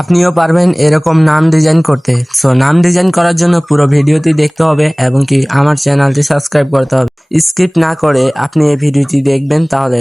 আপনিও পারবেন এরকম নাম ডিজাইন করতে। সো নাম ডিজাইন করার জন্য পুরো ভিডিওটি দেখতে হবে এবং কি আমার চ্যানেলটি সাবস্ক্রাইব করতে হবে। স্কিপ না করে আপনি এই ভিডিওটি দেখবেন তাহলে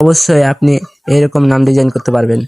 অবশ্যই আপনি এরকম নাম ডিজাইন করতে পারবেন।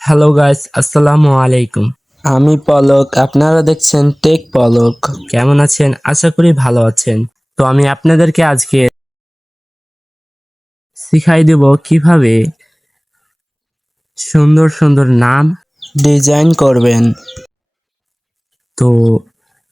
হ্যালো গাইস আসসালামু আলাইকুম। আমি পলক, আপনারা দেখছেন টেক পলক কেমন আছেন? আশা করি ভালো আছেন। তো আমি আপনাদেরকে আজকে শিখাই দেব কীভাবে সুন্দর সুন্দর নাম ডিজাইন করবেন। তো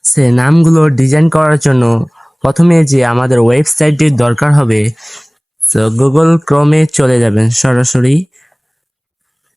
সে নামগুলো ডিজাইন করার জন্য প্রথমে যে আমাদের ওয়েবসাইটটির দরকার হবে তো গুগল ক্রমে চলে যাবেন সরাসরি।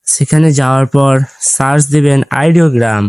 সেখানে যাওয়ার পর সার্চ দিবেন আইডিওগ্রাম।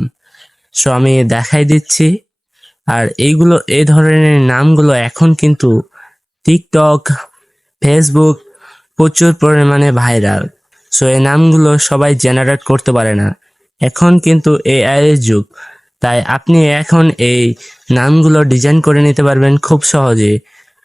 সো আমি দেখাই দিচ্ছি। আর এইগুলো এই ধরনের নামগুলো এখন কিন্তু টিকটক ফেসবুক প্রচুর পরিমাণে ভাইরাল। সো এই নামগুলো সবাই জেনারেট করতে পারে না। এখন কিন্তু এআই এর যুগ। তাই আপনি এখন এই নামগুলো ডিজাইন করে নিতে পারবেন খুব সহজে।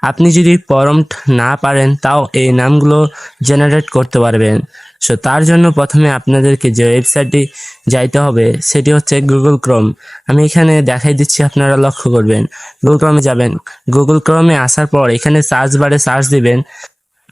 আপনি যদি প্রম্পট না পারেন, তাও এই নামগুলো জেনারেট করতে পারবেন। সো তার জন্য প্রথমে আপনাদেরকে যে ওয়েবসাইটটি যাইতে হবে, সেটি হচ্ছে গুগল ক্রোম আমি এখানে দেখাই দিচ্ছি, আপনারা লক্ষ্য করবেন। গুগল ক্রমে যাবেন। গুগল ক্রমে আসার পর এখানে সার্চ বারে সার্চ দিবেন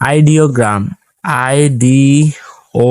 ideogram I D O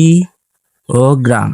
E O gram.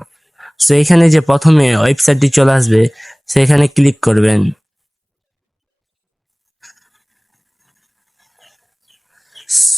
So এখানে যে প্রথমে ওয়েবসাইটটি চলে আসবে, সেখানে ক্লিক করবেন।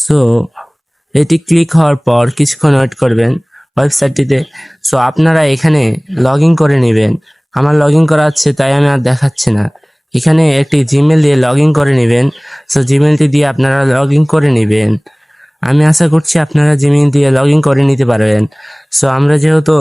সো এটি ক্লিক হওয়ার পর কিছুক্ষণ ওয়েট করবেন ওয়েবসাইটটিতে। সো আপনারা এখানে লগ করে নেবেন। আমার লগ করা আছে, তাই আমি আর দেখাচ্ছি না। এখানে একটি জিমেল দিয়ে লগ করে নেবেন। সো জিমেলটি দিয়ে আপনারা লগ করে নেবেন। আমি আশা করছি আপনারা জিমেল দিয়ে লগ ইন করে নিতে পারবেন। সো আমরা যেহেতু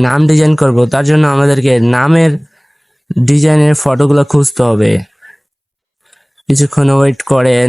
নাম ডিজাইন করব, তার জন্য আমাদেরকে নামের ডিজাইনের ফটোগুলো খুঁজতে হবে। কিছুক্ষণ ওয়েট করেন।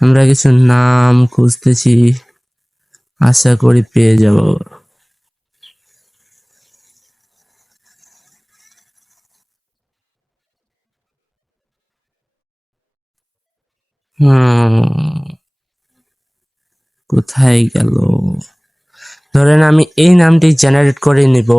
আমরা কিছু নাম খুঁজতেছি। আশা করি পেয়ে যাব। কোথায় গেল? ধরেন আমি এই নামটি জেনারেট করে নিব,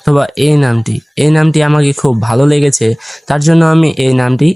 অথবা এই নামটি। এই নামটি আমাকে খুব ভালো লেগেছে, তার জন্য আমি এই নামটি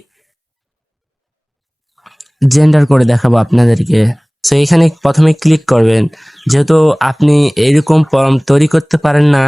জেন্ডার করে দেখাবো আপনাদেরকে। সো এখানে প্রথমে ক্লিক করবেন। যেহেতু আপনি এইরকম ফর্ম তৈরি করতে পারেন না,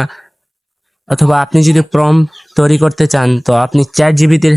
অথবা আপনি যদি ফর্ম তৈরি করতে চান, তো আপনি চ্যাট জিবিটির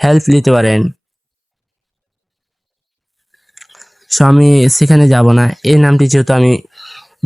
হেল্প নিতে পারেন। সো আমি সেখানে যাব না। এই নামটি যেহেতু আমি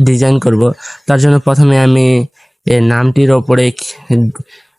ডিজাইন করব, তার জন্য প্রথমে আমি এই নামটির ওপরে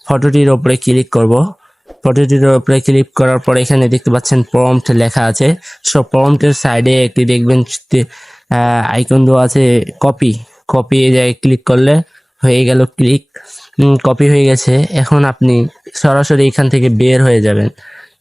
ফটোটির ওপরে ক্লিক করব। ফটোটির ওপরে ক্লিক করার পর এখানে দেখতে পাচ্ছেন প্রম্পট লেখা আছে। সো প্রম্পটের সাইডে একটি দেখবেন আইকন দেওয়া আছে কপি কপি এই জায়গায় ক্লিক করলে হয়ে গেল ক্লিক কপি হয়ে গেছে। এখন আপনি সরাসরি এখান থেকে বের হয়ে যাবেন।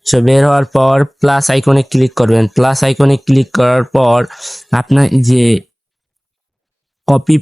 সো বের হওয়ার পর প্লাস আইকনে ক্লিক করবেন। প্লাস আইকনে ক্লিক করার পর আপনার যে কপি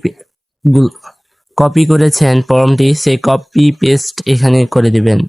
কপি করেছেন ফর্মটি সেই কপি পেস্ট এখানে করে দিবেন।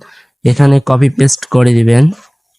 এখানে কপি পেস্ট করে দিবেন।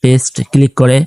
পেস্ট ক্লিক করে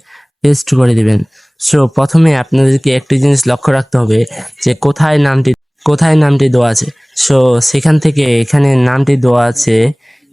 পেস্ট করে দিবেন। সো প্রথমে আপনাদেরকে একটি জিনিস লক্ষ্য রাখতে হবে যে কোথায় নামটি কোথায় নামটি দেওয়া আছে। সো সেখান থেকে এখানে নামটি দেওয়া আছে।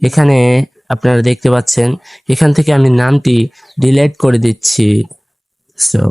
এখানে আপনারা দেখতে পাচ্ছেন, এখান থেকে আমি নামটি ডিলেট করে দিচ্ছি। সো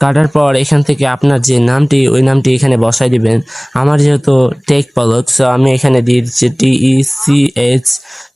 কাটার পর এখান থেকে আপনার যে নামটি, ওই নামটি এখানে বসাই দিবেন। আমার যেহেতু টেক পলক সো আমি এখানে দিয়ে দিচ্ছি E C H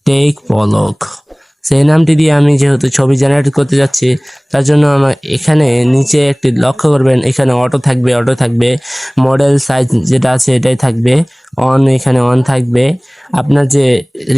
tech Palak সেই নামটি দিয়ে আমি যেহেতু ছবি জেনারেট করতে যাচ্ছি, তার জন্য আমার এখানে নিচে একটি লক্ষ্য করবেন, এখানে অটো থাকবে অটো থাকবে মডেল সাইজ যেটা আছে এটাই থাকবে অন এখানে অন থাকবে, আপনার যে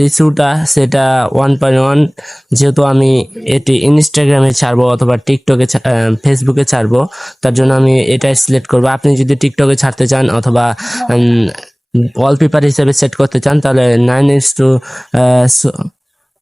রিসিউটা সেটা ওয়ান পয়েন্ট ওয়ান যেহেতু আমি এটি ইনস্টাগ্রামে ছাড়বো অথবা টিকটকে ফেসবুকে ছাড়বো, তার জন্য আমি এটাই সিলেক্ট করব। আপনি যদি টিকটকে ছাড়তে চান অথবা ওয়ালপেপার হিসেবে সেট করতে চান, তাহলে nine is to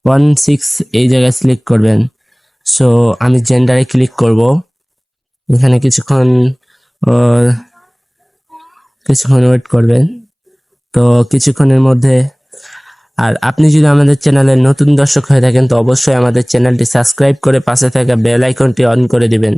one six এই জায়গায় সিলেক্ট করবেন। সো আমি জেন্ডারে ক্লিক করব। এখানে কিছুক্ষণ কিছুক্ষণ ওয়েট করবেন। তো কিছুক্ষণের মধ্যে, আর আপনি যদি আমাদের চ্যানেলের নতুন দর্শক হয়ে থাকেন, তো অবশ্যই আমাদের চ্যানেলটি সাবস্ক্রাইব করে পাশে থাকা বেল আইকনটি অন করে দিবেন।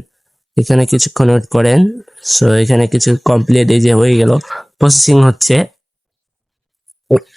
এখানে কিছুক্ষণ ওয়েট করেন। সো এখানে কিছু কমপ্লিট এই যে হয়ে গেল। প্রসেসিং হচ্ছে।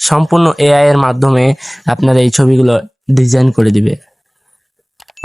সম্পূর্ণ এআই এর মাধ্যমে আপনার এই ছবিগুলো ডিজাইন করে দিবে।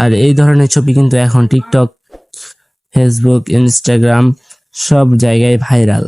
আর এই ধরনের ছবি কিন্তু এখন টিকটক ফেসবুক ইনস্টাগ্রাম সব জায়গায় ভাইরাল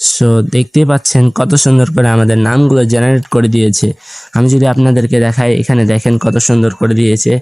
সো দেখতেই পাচ্ছেন কত সুন্দর করে আমাদের নামগুলো জেনারেট করে দিয়েছে। আমি যদি আপনাদেরকে দেখাই, এখানে দেখেন কত সুন্দর করে দিয়েছে।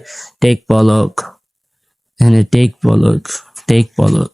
টেক পলক এখানে টেক পলক টেক পলক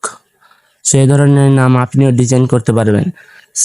সেই ধরনের নাম আপনিও ডিজাইন করতে পারবেন।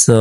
সো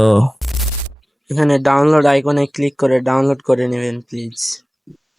এখানে ডাউনলোড আইকনে ক্লিক করে ডাউনলোড করে নেবেন প্লিজ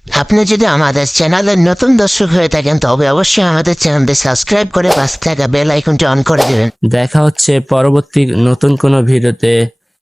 আপনি যদি আমাদের চ্যানেলের নতুন দর্শক হয়ে থাকেন, তবে অবশ্যই আমাদের চ্যানেলটি সাবস্ক্রাইব করে পাশে থাকা বেল আইকনটি অন করে দেবেন। দেখা হচ্ছে পরবর্তী নতুন কোনো ভিডিওতে।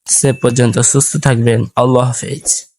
সে পর্যন্ত সুস্থ থাকবেন। আল্লাহ হাফেজ।